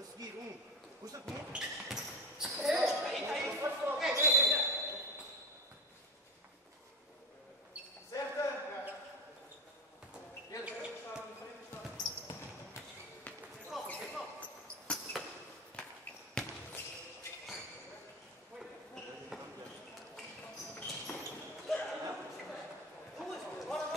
a seguir, um. Custa comigo?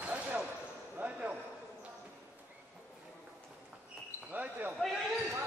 Vai, Telmo. Vai, Telmo. Vai, Telmo.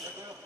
Vai, vai.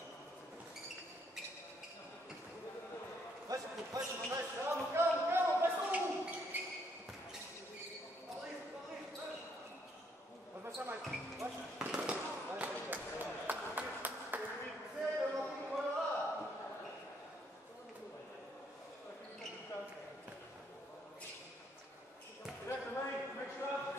Vai, vai,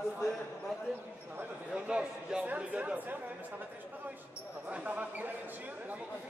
É o nosso, e. Mas estava 3 para 2. Estava a correr a descer. Há uma coisa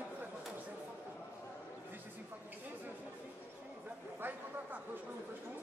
importante. Existe esse impacto. Sim, sim, sim. sim. Vai em contra-ataque. 2 para 1, 3 para 1.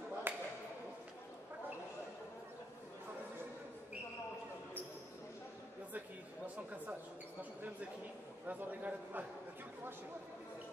Eles aqui, eles são cansados. Se nós corremos aqui, vais obrigar a correr. Aquilo que eu acho é,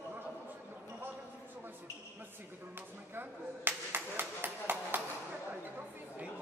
não, vamos, não vale a definição vai ser, mas assim, que no nosso meio campo, até o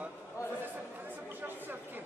fim. Fazer sempre, fazer sempre o gesto certo, que é,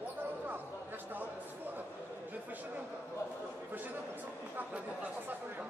volta ao lateral, esta alta se foda. A gente fecha dentro. Fecha dentro, se ele está para dentro, passar para dentro.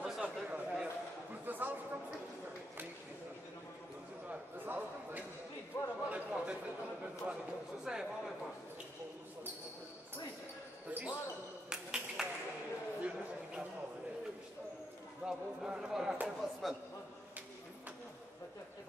Boa sorte. Porque das aulas estamos dentro. Das aulas estamos dentro. Bora, bora. José, vamos lá. Vá, vou vou gravar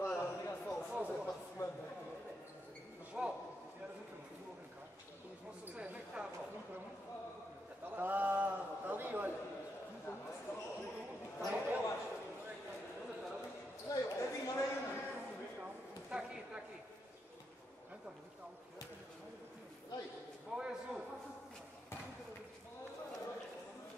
Vai, forza, forza, forza.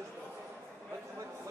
What, what, what?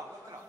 otra, otra.